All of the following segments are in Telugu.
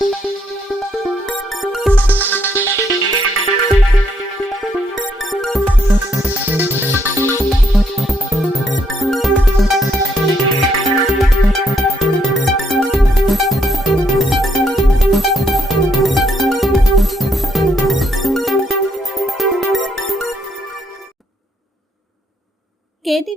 కేటీవీ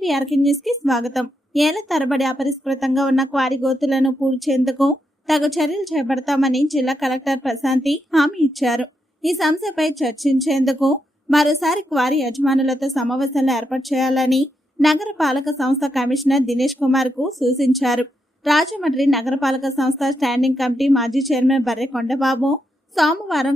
ఆర్కే న్యూస్కి స్వాగతం. ఏళ్ళ తరబడి అపరిష్కృతంగా ఉన్న క్వారీ గోతులను పూడ్చేందుకు తగు చర్యలు చేపడతామని జిల్లా కలెక్టర్ ప్రశాంతి హామీ ఇచ్చారు. ఈ సంస్థపై చర్చించేందుకు మరోసారి క్వారీ యజమానులతో సమావేశాలు ఏర్పాటు చేయాలని నగరపాలక సంస్థ కమిషనర్ దినేష్ కుమార్కు సూచించారు. రాజమండ్రి నగరపాలక సంస్థ స్టాండింగ్ కమిటీ మాజీ చైర్మన్ బర్రె కొండబాబు సోమవారం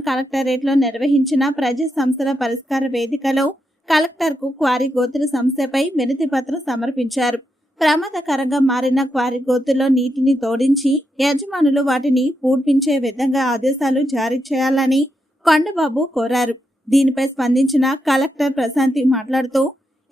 కలెక్టరేట్లో నిర్వహించిన ప్రజా సంస్థల పరిష్కార వేదికలో కలెక్టర్కు క్వారీ గోతుల సంస్థపై వినతి పత్రం సమర్పించారు. ప్రమాదకరంగా మారిన క్వారీ గోతుల్లో నీటిని తోడించి యజమానులు వాటిని పూడ్పించే విధంగా ఆదేశాలు జారీ చేయాలని కొండబాబు కోరారు. దీనిపై స్పందించిన కలెక్టర్ ప్రశాంతి మాట్లాడుతూ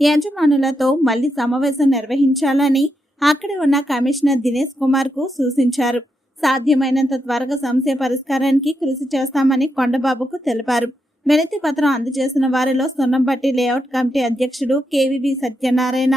యజమానులతో మళ్ళీ సమావేశం నిర్వహించాలని అక్కడ ఉన్న కమిషనర్ దినేష్ కుమార్కు సూచించారు. సాధ్యమైనంత త్వరగా సమస్య పరిష్కారానికి కృషి చేస్తామని కొండబాబుకు తెలిపారు. వినతి పత్రం అందజేసిన వారిలో సొన్నంపట్టి లేఅవుట్ కమిటీ అధ్యక్షుడు కేవీవి సత్యనారాయణ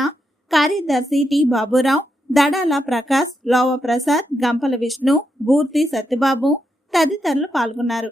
కార్యదర్శి టి బాబురావు దడాల ప్రకాష్ లోవ ప్రసాద్ గంపల విష్ణు బూర్తి సత్యబాబు తదితరులు పాల్గొన్నారు.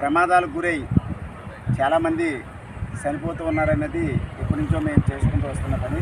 ప్రమాదాలకు గురై చాలామంది చనిపోతూ ఉన్నారన్నది ఎప్పటి నుంచో మేము చేసుకుంటూ వస్తున్న పని.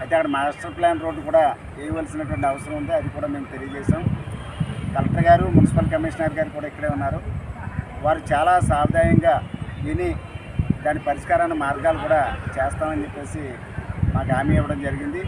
అయితే అక్కడ మాస్టర్ ప్లాన్ రోడ్డు కూడా వేయవలసినటువంటి అవసరం ఉంది అది కూడా మేము తెలియజేశాం. కలెక్టర్ గారు మున్సిపల్ కమిషనర్ గారు కూడా ఇక్కడే ఉన్నారు. వారు చాలా సావధానంగా విని దాని పరిష్కారాన్ని మార్గాలు కూడా చేస్తామని చెప్పేసి మాకు హామీ ఇవ్వడం జరిగింది.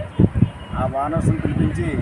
ఆ వానర్స్ని పిలిపించి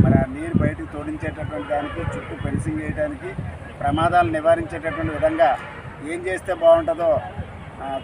మరి ఆ నీరు బయటకు తోడించేటటువంటి దానికి చుట్టూ ఫెన్సింగ్ వేయడానికి ప్రమాదాలు నివారించేటటువంటి విధంగా ఏం చేస్తే బాగుంటుందో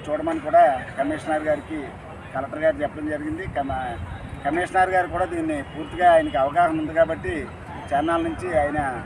చూడమని కూడా కమిషనర్ గారికి కలెక్టర్ గారు చెప్పడం జరిగింది. కమ- కమిషనర్ గారు కూడా దీన్ని పూర్తిగా ఆయనకి అవగాహన ఉంది కాబట్టి ఛానల్ నుంచి ఆయన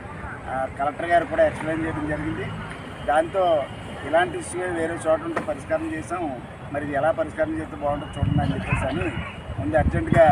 కలెక్టర్ గారు కూడా ఎక్స్ప్లెయిన్ చేయడం జరిగింది. దాంతో ఇలాంటి ఇష్యూ వేరే చోట ఉంటే పరిష్కారం చేసాం మరి ఇది ఎలా పరిష్కారం చేస్తే బాగుంటుంది చూడండి అని చెప్పేసి అని ముందు అర్జెంటుగా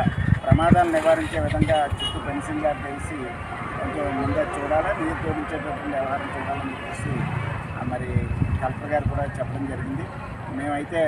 ప్రమాదాలు నివారించే విధంగా చుట్టూ ఫెన్సింగ్ గారు వేసి కొంచెం ముందే చూడాలి. నీరు తోడించేటటువంటి వ్యవహారం చూడాలని చెప్పేసి మరి కలెక్టర్ గారు కూడా చెప్పడం జరిగింది. మేమైతే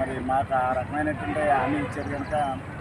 మరి మాకు ఆ రకమైనటువంటి హామీ ఇచ్చారు కనుక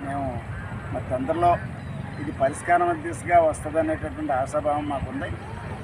మేము మరి తొందరలో ఇది పరిష్కారం దిశగా వస్తుంది అనేటటువంటి ఆశాభావం మాకుంది.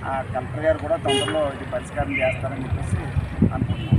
కలెక్టర్ గారు కూడా తొందరలో ఇది పరిష్కారం చేస్తారని చెప్పేసి అనుకుంటున్నాను